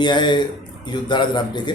मी आहे युद्धराज रामटेके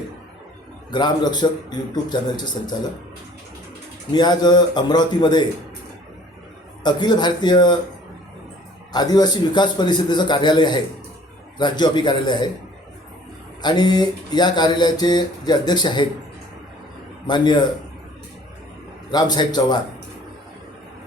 ग्रामरक्षक यूट्यूब चॅनलचे संचालक. मी आज अमरावतीमध्ये अखिल भारतीय आदिवासी विकास परिषदेचं कार्यालय आहे राज्यव्यापी कार्यालय आहे. आणि या कार्यालयाचे जे अध्यक्ष आहेत मान्य रामसाहेब चव्हाण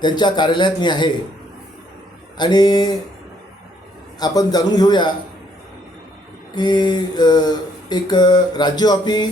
त्यांच्या कार्यालयात मी आहे. आणि आपण जाणून घेऊया की एक राज्यव्यापी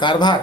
कारभार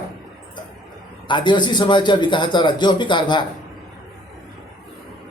आदिवासी समाजाच्या विकासाचा राज्यव्यापी कारभार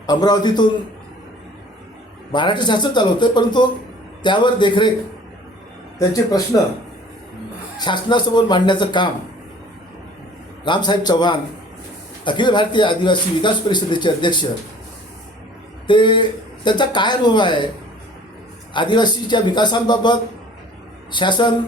अमरावतीतून महाराष्ट्र शासन चालवतं परंतु त्यावर देखरेख त्यांचे प्रश्न शासनासमोर मांडण्याचं काम रामसाहेब चव्हाण अखिल भारतीय आदिवासी विकास परिषदेचे अध्यक्ष ते त्यांचा काय अनुभव आहे? आदिवासीच्या विकासांबाबत शासन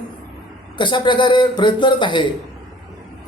कशा प्रकारे प्रयत्नरत आहे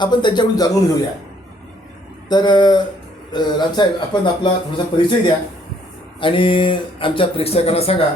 आपण त्यांच्याकडून जाणून घेऊया. तर रामसाहेब आपण आपला थोडासा परिचय द्या आणि आमच्या प्रेक्षकांना सांगा.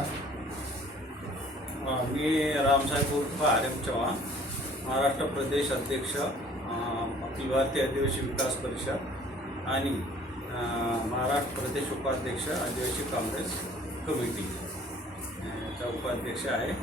मी रामसाहेब उर्फ आर एम चव्हाण महाराष्ट्र प्रदेश अध्यक्ष अखिल भारतीय आदिवासी विकास परिषद आणि महाराष्ट्र प्रदेश उपाध्यक्ष आदिवासी काँग्रेस कमिटी. चा उपाध्यक्ष आहे.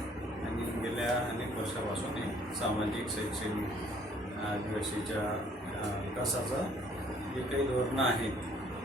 आणि गेल्या अनेक वर्षापासून हे सामाजिक शैक्षणिक आदिवासीच्या विकासाचं जे काही धोरणं आहेत.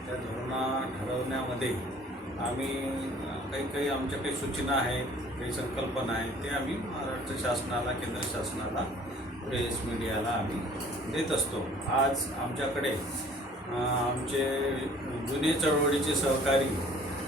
त्या धोरणं ठरवण्यामध्ये आम्ही काही काही आमच्या काही सूचना आहेत काही संकल्पना आहेत ते आम्ही महाराष्ट्र शासनाला केंद्र शासनाला प्रेस मीडियाला आम्ही देत असतो. आज आमच्याकडे आमचे जुने चळवळीचे सहकारी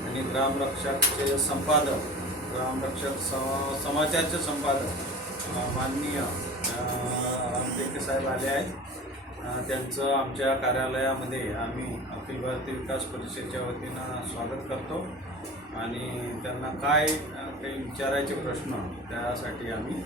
आणि ग्रामरक्षकचे संपादक ग्रामरक्षक स समाचारचे संपादक माननीय अ, रामटेके साहेब आले आहेत. त्यांचं आमच्या कार्यालयामध्ये आम्ही अखिल भारतीय विकास परिषदेच्या वतीनं स्वागत करतो. आणि त्यांना काय काही विचारायचे प्रश्न त्यासाठी आम्ही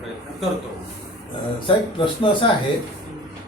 प्रयत्न करतो. साहेब प्रश्न असा आहे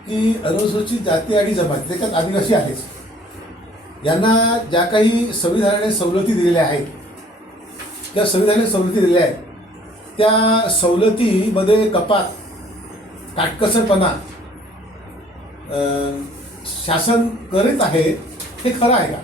की अनुसूचित जाती आणि जमाती त्याच्यात आदिवासी आहेच. यांना ज्या काही संविधानाने सवलती दिलेल्या आहेत ज्या संविधानाने सवलती दिल्या आहेत. त्या सवलतीमध्ये कपात काटकसरपणा शासन करीत आहे हे खरं आहे का?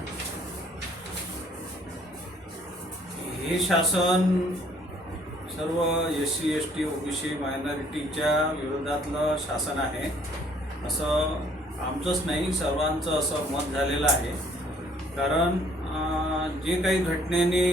हे शासन सर्व S C S T OBC मायनॉरिटीच्या विरोधातलं शासन आहे. असं आमचंच नाही सर्वांचं असं मत झालेलं आहे. कारण जे काही घटनेने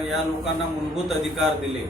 या लोकांना मूलभूत अधिकार दिले.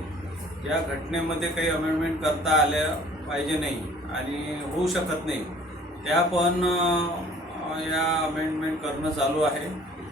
या घटनेमध्ये काही अमेंडमेंट करता आल्या पाहिजे नाही आणि होऊ शकत नाही. त्या पण या अमेंडमेंट करणं चालू आहे.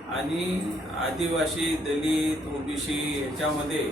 आणि आदिवासी दलित ओबीसी याच्यामध्ये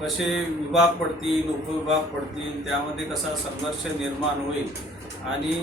कसे विभाग पडतील उपविभाग पडतील त्यामध्ये कसा संघर्ष निर्माण होईल? आणि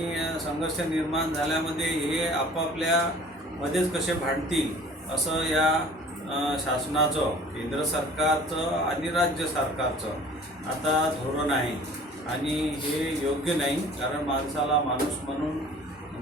संघर्ष निर्माण झाल्यामध्ये हे आपापल्यामध्येच कसे भांडतील? असं या शासनाचं केंद्र सरकारचं आणि राज्य सरकारचं आता धोरण आहे. आणि हे योग्य नाही कारण माणसाला माणूस म्हणून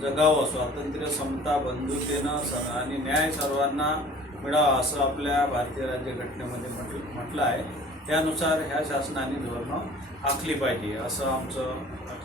जगावं स्वातंत्र्य समता बंधुतेनं स आणि न्याय सर्वांना मिळावा असं आपल्या भारतीय राज्यघटनेमध्ये म्हटलं म्हटलं आहे. त्यानुसार ह्या शासनाने धोरणं आखली पाहिजे असं आमचं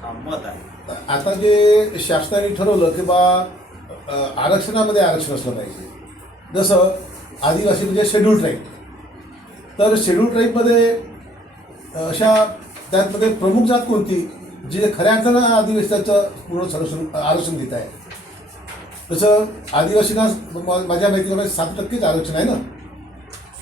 ठाम मत आहे. आता जे शासनाने ठरवलं की बा आरक्षणामध्ये आरक्षण असलं पाहिजे. जसं आदिवासी म्हणजे शेड्यूल ट्राईब. तर शेड्यूल ट्राईबमध्ये अशा त्यामध्ये प्रमुख जात कोणती? जे खऱ्या अर्थानं आदिवासीचं पूर्ण संरक्षण आरक्षण देत आहे. तसं आदिवासींना माझ्या माहितीप्रमाणे सात टक्केच आरक्षण आहे ना?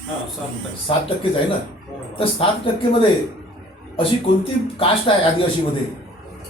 हां सात टक्केच आहे ना. तर सात टक्केमध्ये अशी कोणती कास्ट आहे आदिवासीमध्ये?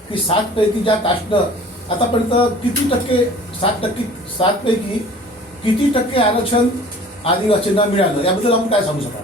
की सातपैकी ज्या कास्टनं आतापर्यंत किती टक्के सात टक्के सातपैकी किती टक्के आरक्षण आदिवासींना मिळालं याबद्दल आपण काय सांगू शकाल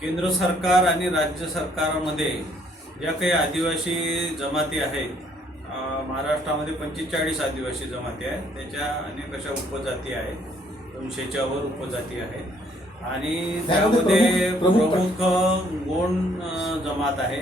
केंद्र सरकार आणि राज्य सरकारामध्ये ज्या काही आदिवासी जमाती आहेत महाराष्ट्रामध्ये पंचेचाळीस आदिवासी जमाती आहेत त्याच्या अनेक अशा उपजाती आहेत दोनशेच्या वर उपजाती आहेत. आणि त्यामध्ये प्रमुख- गोंड जमात आहे.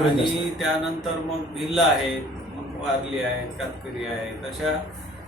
आणि त्यानंतर मग भिल्ल आहेत मग वारली आहेत कातकरी आहेत अशा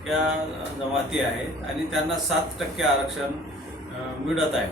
या जमाती आहेत आणि त्यांना सात टक्के आरक्षण मिळत आहे.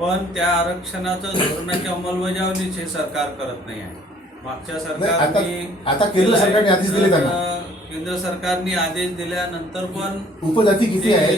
पण त्या आरक्षणाचं धोरणाची अंमलबजावणीच हे सरकार करत नाही आहे. मागच्या सरकारने आता केंद्र सरकारने आदेश दिले तर, त्यांना. केंद्र सरकारने आदेश दिल्यानंतर पण उपजाती किती आहे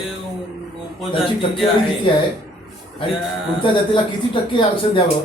उपजाती किती आहे? आणि त्या- कोणत्या जातीला किती टक्के आरक्षण द्यावं?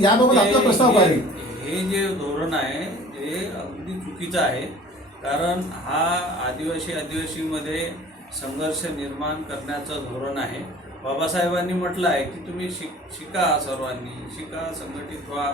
याबाबत आपला हे- प्रस्ताव आहे? हे जे धोरण आहे ते अगदी चुकीचं आहे. कारण हा आदिवासी आदिवासीमध्ये संघर्ष निर्माण करण्याचं धोरण आहे. बाबासाहेबांनी म्हटलं आहे की तुम्ही शिक शिका सर्वांनी शिका संघटित व्हा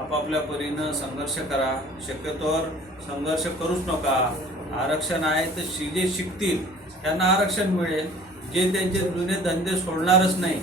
आपापल्या परीनं संघर्ष करा. शक्यतोवर संघर्ष करूच नका. आरक्षण आहे तर शि- जे शिकतील त्यांना आरक्षण मिळेल. जे त्यांचे जुने धंदे सोडणारच नाही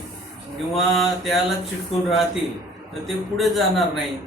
किंवा त्यालाच चिटकून राहतील तर ते पुढे जाणार नाही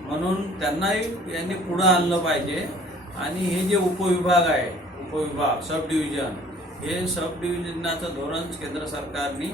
म्हणून त्यांनाही यांनी पुढं आणलं पाहिजे. आणि हे जे उपविभाग आहे उपविभाग सब डिव्हिजन हे सब डिव्हिजनाचं धोरण केंद्र सरकारने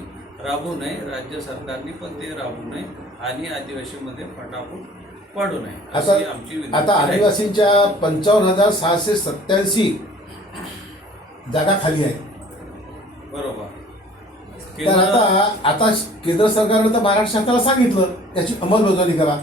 राबवू नये राज्य सरकारने पण ते राबवू नये आणि आदिवासीमध्ये फटाफट पाडू नये आता आमची आता आहे. आदिवासींच्या पंचावन्न हजार सहाशे सत्याऐंशी जागा खाली आहेत. बरोबर. तर आता आता केंद्र सरकारनं तर महाराष्ट्र शासनाला सांगितलं त्याची अंमलबजावणी करा.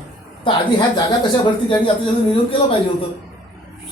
तर आधी ह्या जागा कशा भरतील त्यांनी आता त्याचं नियोजन केलं पाहिजे होतं.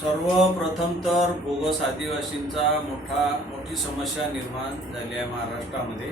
सर्वप्रथम तर बोगस आदिवासींचा मोठा मोठी समस्या निर्माण झाली आहे महाराष्ट्रामध्ये.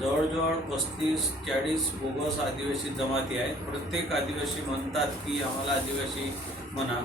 जवळजवळ पस्तीस चाळीस बोगस आदिवासी जमाती आहेत. प्रत्येक आदिवासी म्हणतात की आम्हाला आदिवासी म्हणा.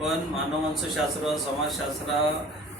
पण मानववंशशास्त्र समाजशास्त्र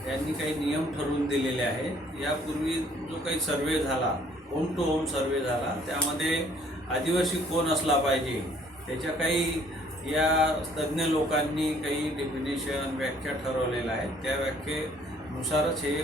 यांनी काही नियम ठरवून दिलेले आहेत. यापूर्वी जो काही सर्वे झाला होम टू होम सर्वे झाला त्यामध्ये आदिवासी कोण असला पाहिजे त्याच्या काही या तज्ज्ञ लोकांनी काही डेफिनेशन व्याख्या ठरवलेल्या आहेत. त्या व्याख्येनुसारच हे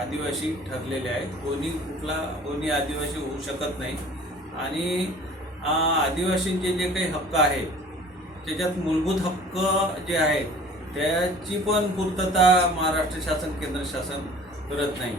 आदिवासी ठरलेले आहेत. कोणी कुठला कोणी आदिवासी होऊ शकत नाही. आणि आदिवासींचे जे काही हक्क आहेत त्याच्यात मूलभूत हक्क जे आहेत त्याची पण पूर्तता महाराष्ट्र शासन केंद्र शासन करत नाही.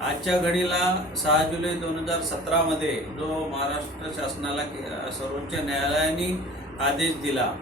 आजच्या घडीला सहा जुलै दोन हजार सतरामध्ये जो महाराष्ट्र शासनाला सर्वोच्च न्यायालयाने आदेश दिला.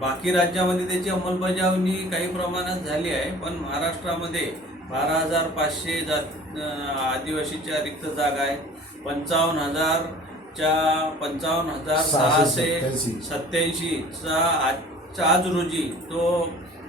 बाकी राज्यामध्ये त्याची अंमलबजावणी काही प्रमाणात झाली आहे पण महाराष्ट्रामध्ये बारा हजार पाचशे जात आदिवासीच्या रिक्त जागा आहेत. पंचावन्न हजारच्या पंचावन्न हजार सहाशे सहाशे सत्याऐंशीचा आजच्या आज रोजी तो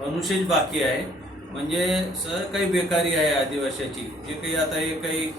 अनुशेष बाकी आहे. म्हणजे सर काही बेकारी आहे आदिवासीची. जे काही आता हे काही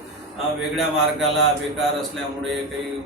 वेगळ्या मार्गाला बेकार असल्यामुळे काही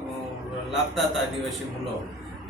लागतात आदिवासी मुलं.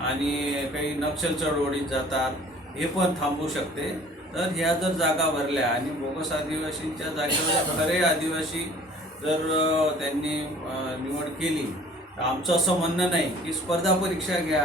आणि काही नक्षल चळवळीत जातात हे पण थांबू शकते. तर ह्या जर जागा भरल्या आणि बोगस आदिवासींच्या जागेवर खरे आदिवासी जर त्यांनी निवड केली तर आमचं असं म्हणणं नाही की स्पर्धा परीक्षा घ्या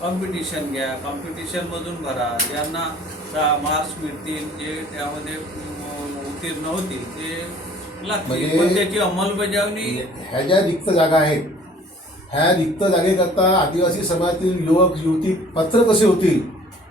कॉम्पिटिशन घ्या कॉम्पिटिशनमधून भरा. ज्यांना मार्क्स मिळतील जे त्यामध्ये उत्तीर्ण होतील ते लागतील. म्हणजे- पण त्याची अंमलबजावणी ह्या ज्या रिक्त जागा आहेत ह्या रिक्त जागेकरता आदिवासी समाजातील युवक युवती पात्र कसे होतील?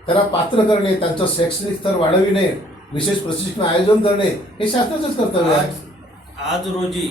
त्याला पात्र करणे त्यांचं शैक्षणिक स्तर वाढविणे विशेष प्रशिक्षण आयोजन करणे हे शासनाचंच कर्तव्य आज आहे. आज रोजी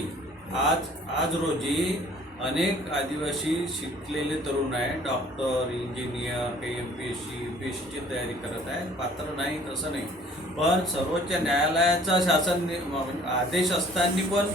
आज आज रोजी अनेक आदिवासी शिकलेले तरुण आहे डॉक्टर इंजिनियर काही M P S C U P S सीची तयारी करत आहेत. पात्र नाही तसं नाही. पण सर्वोच्च न्यायालयाचा शासन आदेश असताना पण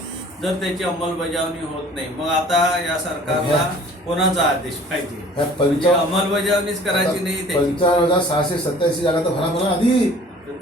जर त्याची अंमलबजावणी होत नाही मग आता या सरकारला कोणाचा आदेश पाहिजे? म्हणजे अंमलबजावणीच करायची नाही त्याची. पंचावन्न हजार सहाशे सत्याऐंशी जागा तर भरा म्हणा आधी.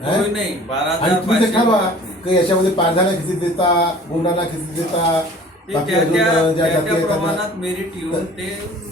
होय नाही बारा आणि हजार तुम्ही ते ठरवा पाचशे की याच्यामध्ये पांढऱ्याला किती देता गोंडाला किती देता ते बाकी त्या अजून त्या ज्या त्या जाती त्या आहेत त्यांना प्रमाणात मेरिट येऊन ते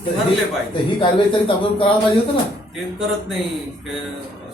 तर भरले ही- तर पाहिजे ही कारवाई तरी ताबडतोब करायला पाहिजे होतं ना. ते करत नाही.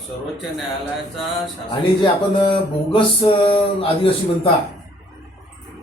सर्वोच्च न्यायालयाचा शासन आणि जे आपण अ, बोगस अ, आदिवासी म्हणता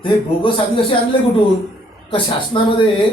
ते बोगस आदिवासी आणले कुठून? का शासनामध्ये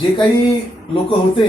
जे काही लोक होते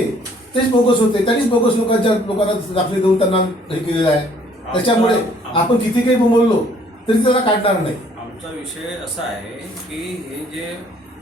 तेच बोगस होते. त्यांनीच बोगस लोकांच्या लोकांना दाखले देऊन त्यांना हे केलेलं आहे. त्याच्यामुळे आपण किती काही बोललो तरी त्याला काढणार नाही. आमचा विषय असा आहे की हे जे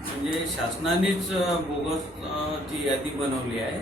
म्हणजे शासनानेच बोगस ची यादी बनवली आहे.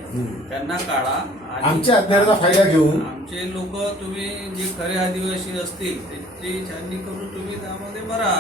त्यांना काढा आमच्या अज्ञानाचा फायदा घेऊन. आमचे लोक तुम्ही जे खरे आदिवासी असतील त्याची छाननी करून तुम्ही त्यामध्ये भरा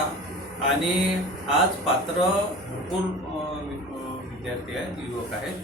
आणि आज पात्र भरपूर विद्यार्थी आहेत युवक आहेत.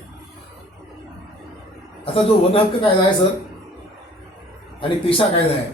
आता जो वन हक्क कायदा आहे सर आणि पेशा कायदा आहे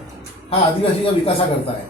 हा आदिवासीच्या विकासाकरता आहे.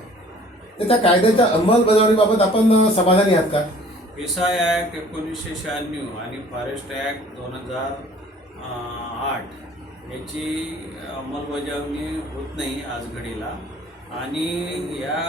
तर त्या कायद्याच्या अंमलबजावणीबाबत आपण समाधानी आहात का? पेसा ॲक्ट एकोणीसशे शहाण्णव आणि फॉरेस्ट ॲक्ट दोन हजार आठ याची अंमलबजावणी होत नाही आज घडीला. आणि या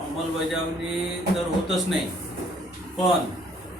अंमलबजावणी तर होतच नाही. पण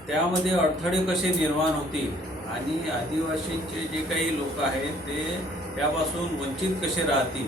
त्यामध्ये अडथळे कसे निर्माण होतील आणि आदिवासींचे जे काही लोक आहेत ते त्यापासून वंचित कसे राहतील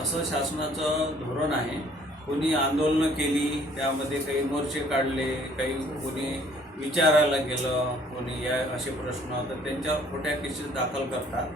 असं शासनाचं धोरण आहे. कोणी आंदोलनं केली त्यामध्ये काही मोर्चे काढले काही कोणी विचारायला गेलं कोणी या असे प्रश्न तर त्यांच्यावर खोट्या केसेस दाखल करतात.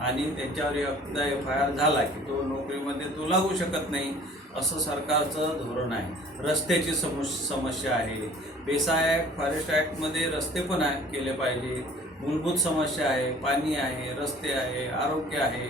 आणि त्यांच्यावर एकदा एफ आय आर झाला की तो नोकरीमध्ये तो लागू शकत नाही. असं सरकारचं धोरण आहे. रस्त्याची समस समस्या आहे. पेसा ॲक्ट फॉरेस्ट ॲक्टमध्ये रस्ते पण आहे केले पाहिजे. मूलभूत समस्या आहे पाणी आहे रस्ते आहे आरोग्य आहे.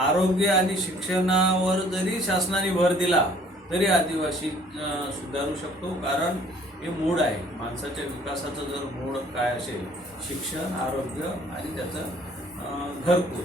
आरोग्य आणि शिक्षणावर जरी शासनाने भर दिला तरी आदिवासी सुधारू शकतो. कारण हे मूळ आहे. माणसाच्या विकासाचं जर मूळ काय असेल शिक्षण आरोग्य आणि त्याचं घरकुल.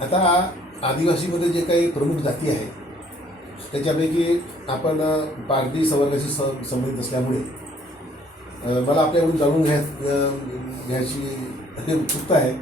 आता आदिवासीमध्ये जे काही प्रमुख जाती आहेत त्याच्यापैकी आपण पारधी संवर्गाशी स संबंधित असल्यामुळे मला आपल्याकडून जाणून घ्या घ्यायची उत्सुकता आहे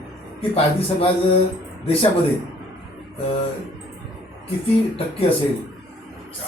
की पारधी समाज देशामध्ये किती टक्के असेल?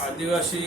आदिवासी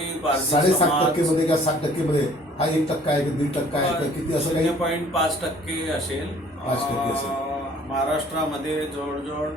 साडेसात टक्केमध्ये का सात टक्केमध्ये? हा एक टक्का आहे की दीड टक्का आहे का किती असं काही? पॉईंट पाच टक्के असेल. पाच टक्के असेल. महाराष्ट्रामध्ये जवळजवळ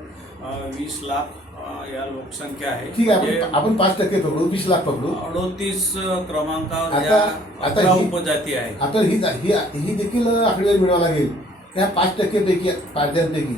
वीस लाख या लोकसंख्या आहे. ठीक आहे म्हणजे आपण आपण पाच टक्के पकडू वीस लाख पकडू. अडोतीस क्रमांकावर आता- या आता अकरा ही- उपजाती आहेत आपल्याला ही ही ही देखील आकडेवारी मिळवावं लागेल. त्या पाच टक्केपैकी पाड्यांपैकी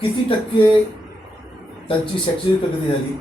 किती टक्के त्यांची शैक्षणिक प्रगती झाली?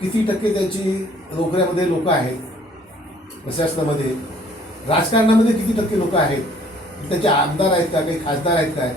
किती टक्के त्यांची नोकऱ्यामध्ये लोक आहेत? प्रशासनामध्ये? राजकारणामध्ये किती टक्के लोक आहेत? त्यांचे आमदार आहेत का? काही खासदार आहेत काय?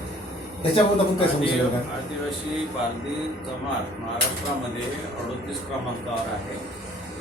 त्याच्याबाबत आपण काय सांगू का आदि- आदिवासी पारधी जमात महाराष्ट्रामध्ये अडोतीस क्रमांकावर आहे.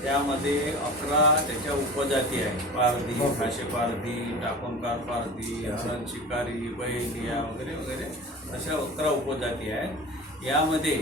त्यामध्ये अकरा त्याच्या उपजाती आहेत पारधी हो. खाशे पारधी टाकोणकार पारधी हरण शिकारी बैलिया वगैरे वगैरे अशा अकरा उपजाती आहेत. यामध्ये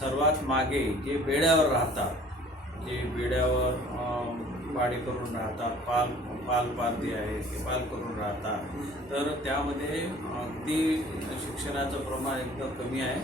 सर्वात मागे जे बेड्यावर राहतात जे वेड्यावर पाणी करून राहतात पाल पाल पारधी आहे ते पाल करून राहतात. तर त्यामध्ये अगदी शिक्षणाचं प्रमाण एकदम कमी आहे.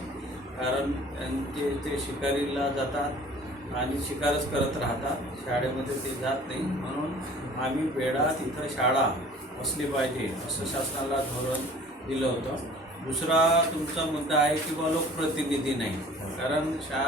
कारण त्यांचे ते शिकारीला जातात आणि शिकारच करत राहतात. शाळेमध्ये ते जात नाही. म्हणून आम्ही वेडा इथं शाळा असली पाहिजे असं शासनाला धोरण दिलं होतं. दुसरा तुमचा मुद्दा आहे की बा लोकप्रतिनिधी नाही. कारण शा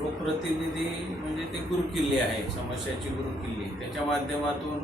लोकप्रतिनिधी म्हणजे ते गुरुकिल्ली आहे समस्याची गुरुकिल्ली. त्याच्या माध्यमातून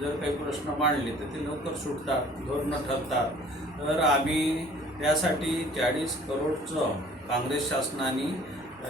जर काही प्रश्न मांडले तर ते लवकर सुटतात धोरणं ठरतात. तर आम्ही त्यासाठी चाळीस करोडचं काँग्रेस शासनाने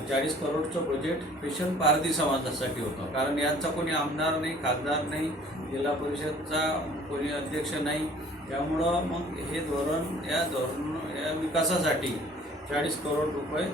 चाळीस करोडचं बजेट स्पेशल पारधी समाजासाठी होतं. कारण यांचा कोणी आमदार नाही खासदार नाही जिल्हा परिषदचा कोणी अध्यक्ष नाही. त्यामुळं मग हे धोरण या धोरण या विकासासाठी चाळीस करोड रुपये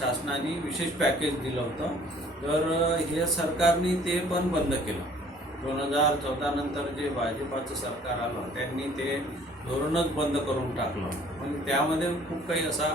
शासनाने विशेष पॅकेज दिलं होतं. तर हे सरकारने ते पण बंद केलं. दोन हजार चौदा नंतर जे भाजपाचं सरकार आलं त्यांनी ते धोरणच बंद करून टाकलं. पण त्यामध्ये खूप काही असा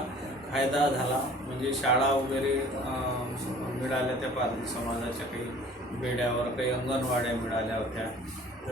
फायदा झाला. म्हणजे शाळा वगैरे मिळाल्या त्या पारधी समाजाच्या काही बेड्यावर काही अंगणवाड्या मिळाल्या होत्या.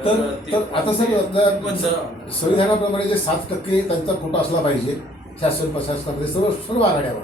तर आता सर संविधानाप्रमाणे जे सात टक्के त्यांचा कोटा असला पाहिजे शासन प्रशासनामध्ये सर्व सर्व आघाड्यावर.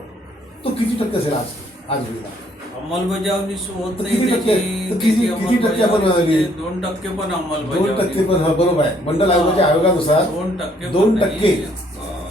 तो किती टक्के असेल आज? आज वेळेला अंमलबजावणी होत नाही किती टक्के- त्याची तर किती- त्याची किती टक्के आपण अंमलबजावणी बनवली? दोन टक्के पण दोन अंमलबजावणी टक्के पण हा बरोबर आहे. मंडल आयोगाच्या आयोगानुसार दोन टक्के दोन पण. टक्के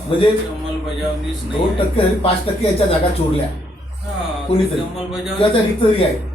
म्हणजे ती अंमलबजावणीच नाही दोन. टक्के आणि पाच टक्के याच्या जागा चोरल्या. हा, कोणीतरी. अंमलबजावणी रिक्त आहेत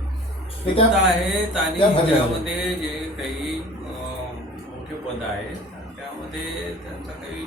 त्या आहेत आणि त्या भरल्या त्यामध्ये जे काही अं, मोठे पद आहेत त्यामध्ये त्यांचा काही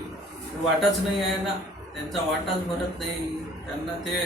वाटाच नाही आहे ना. त्यांचा वाटाच भरत नाही. त्यांना ते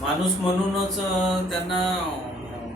माणूस म्हणूनच त्यांना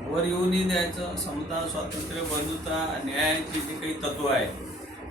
वर येऊनही द्यायचं. समता स्वातंत्र्य बंधुता न्यायाची जी काही तत्व आहे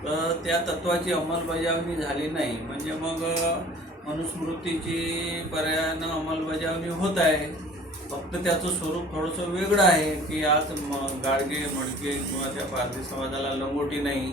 तर त्या तत्वाची अंमलबजावणी झाली नाही. म्हणजे मग मनुस्मृतीची पर्यायानं अंमलबजावणी होत आहे. फक्त त्याचं स्वरूप थोडंसं वेगळं आहे की आज म गाडगे मडके किंवा त्या पारधी समाजाला लंगोटी नाही.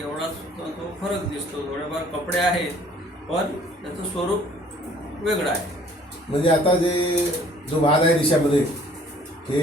एवढाच तो फरक दिसतो. थोडेफार कपडे आहेत पण त्याचं स्वरूप वेगळं आहे. म्हणजे आता जे जो वाद आहे देशामध्ये ते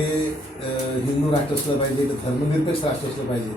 अं, हिंदू राष्ट्र असलं पाहिजे की धर्मनिरपेक्ष राष्ट्र असलं पाहिजे.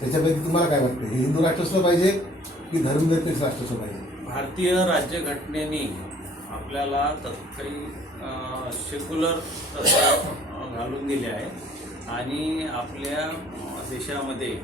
त्याच्यापैकी तुम्हाला काय वाटतं? हे हिंदू राष्ट्र असलं पाहिजे की धर्मनिरपेक्ष राष्ट्र असलं पाहिजे? भारतीय राज्यघटनेने आपल्याला काही सेक्युलर घालून दिले आहे आणि आपल्या देशामध्ये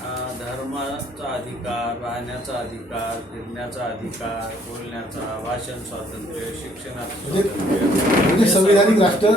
धर्माचा अधिकार राहण्याचा अधिकार फिरण्याचा अधिकार बोलण्याचा भाषण स्वातंत्र्य शिक्षणाचं म्हणजे- म्हणजे संविधानिक राष्ट्र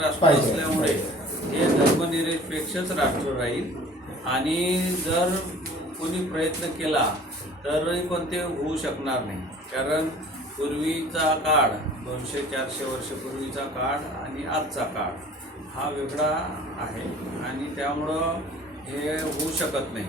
राष्ट्र. असल्यामुळे हे धर्मनिरपेक्षच राष्ट्र राहील. आणि जर कोणी प्रयत्न केला तरही पण ते होऊ शकणार नाही. कारण पूर्वीचा काळ दोनशे चारशे वर्षपूर्वीचा काळ आणि आजचा काळ हा वेगळा आहे. आणि त्यामुळं हे होऊ शकत नाही.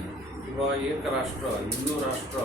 किंवा एक राष्ट्र हिंदू राष्ट्र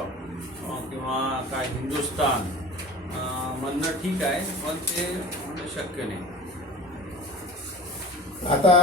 किंवा काय हिंदुस्तान म्हणणं ठीक आहे पण ते होणं शक्य नाही. आता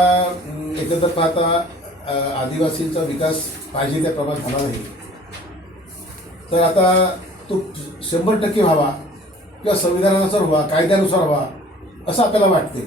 एकंदर पाहता आदिवासींचा विकास पाहिजे त्या प्रमाणात झाला नाही. तर आता तो शंभर टक्के व्हावा किंवा संविधानानुसार व्हा कायद्यानुसार व्हा असं आपल्याला वाटते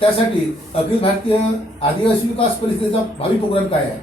त्यासाठी अखिल भारतीय आदिवासी विकास परिषदेचा भावी प्रोग्राम काय आहे?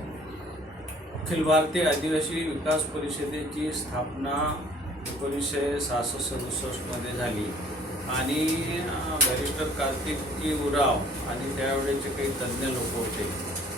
अखिल भारतीय आदिवासी विकास परिषदेची स्थापना एकोणीसशे सहासष्ट सदुसष्टमध्ये झाली. आणि बॅरिस्टर कार्तिकजी उराव आणि त्यावेळेचे काही तज्ज्ञ लोक होते.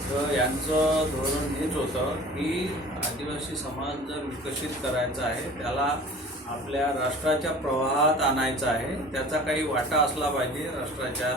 तर यांचं धोरण हेच होतं की आदिवासी समाज जर विकसित करायचा आहे त्याला आपल्या राष्ट्राच्या प्रवाहात आणायचा आहे. त्याचा काही वाटा असला पाहिजे राष्ट्राच्या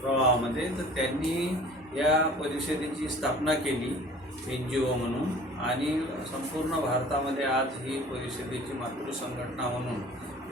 प्रवाहामध्ये. तर त्यांनी या परिषदेची स्थापना केली एन जी ओ म्हणून. आणि संपूर्ण भारतामध्ये आज ही परिषदेची मातृ संघटना म्हणून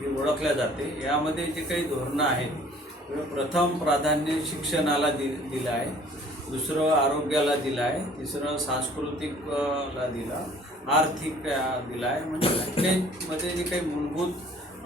ही ओळखल्या जाते. यामध्ये जे काही धोरणं आहेत प्रथम प्राधान्य शिक्षणाला दि दिलं आहे. दुसरं आरोग्याला दिलं आहे तिसरं सांस्कृतिक अ, ला दिला आर्थिक दिला आहे म्हणजे घटनेमध्ये जे काही मूलभूत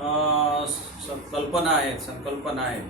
अ, स- कल्पना आहेत संकल्पना आहेत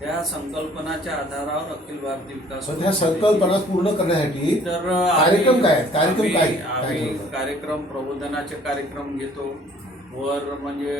त्या संकल्पनाच्या आधारावर अखिल भारतीय विकास संकल्पना पूर्ण करण्यासाठी तर कार्यक्रम काय? कार्यक्रम आम्ही- काय- आम्ही? कार्यक्रम प्रबोधनाचे कार्यक्रम घेतो वर म्हणजे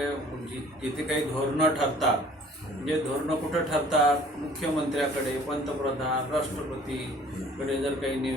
जिथे काही धोरणं ठरतात म्हणजे धोरणं कुठं ठरतात? मुख्यमंत्र्याकडे पंतप्रधान राष्ट्रपतीकडे जर काही नि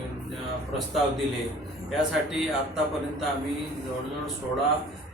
प्रस्ताव दिले त्यासाठी आत्तापर्यंत आम्ही जवळजवळ सोळा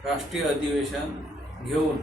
राष्ट्रीय अधिवेशन घेऊन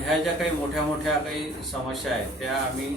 ह्या ज्या काही मोठ्या मोठ्या काही समस्या आहेत त्या आम्ही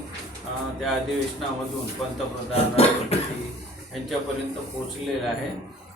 त्या अधिवेशनामधून पंतप्रधान राष्ट्रपती यांच्यापर्यंत पोचलेलं आहे.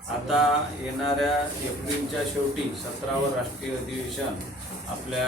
आता येणाऱ्या एप्रिलच्या शेवटी सतरावं राष्ट्रीय अधिवेशन आपल्या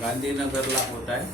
गांधीनगरला होत आहे.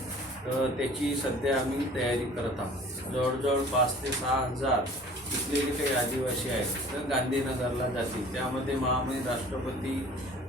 तर त्याची सध्या आम्ही तयारी करत आहोत. जवळजवळ पाच ते सहा हजार तिथले जे काही आदिवासी आहेत. तर गांधीनगरला जातील. त्यामध्ये महामहिम राष्ट्रपती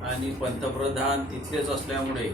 आणि पंतप्रधान तिथलेच असल्यामुळे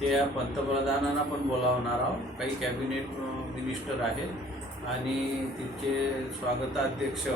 त्या पंतप्रधानांना पण बोलावणार आहोत. काही कॅबिनेट मिनिस्टर आहेत आणि तिथचे स्वागताध्यक्ष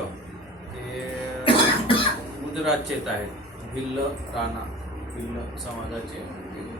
ते गुजरातचेच आहेत. भिल्ल राणा भिल्ल समाजाचे.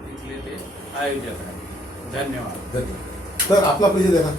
तिथले ते आयोजक आहेत. धन्यवाद. धन्यवाद. तर आपला परिचय द्या ना.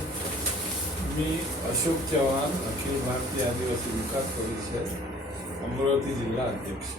मी अशोक चव्हाण अखिल भारतीय आदिवासी विकास परिषद अमरावती जिल्हा अध्यक्ष.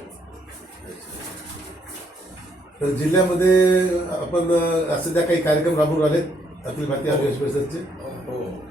तर जिल्ह्यामध्ये आपण अ, सध्या काही कार्यक्रम राबवून राहिले अखिल भारतीय आदिवासी परिषदचे? हो.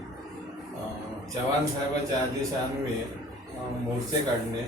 चव्हाण साहेबाच्या आदेशान्वये मोर्चे काढणे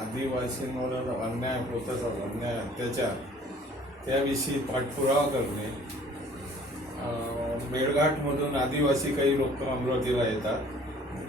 आदिवासींवर अन्याय होत अन्याय अत्याचार त्याविषयी पाठपुरावा करणे मेळघाटमधून आदिवासी काही लोक अमरावतीला येतात.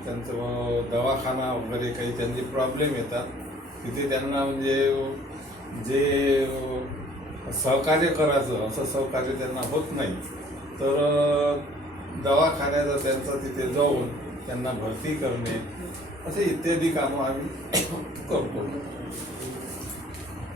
त्यांचं दवाखाना वगैरे काही त्यांचे प्रॉब्लेम येतात. तिथे त्यांना म्हणजे जे सहकार्य करायचं असं सहकार्य त्यांना होत नाही. तर दवाखान्याचा दवाखान्याचं त्यांचं तिथे जाऊन त्यांना भरती करणे असे इत्यादी कामं आम्ही करतो.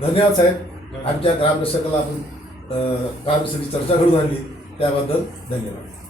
धन्यवाद साहेब. आमच्या ग्रामरक्षकाला आपण अ, चर्चा घडून आणली. त्याबद्दल धन्यवाद.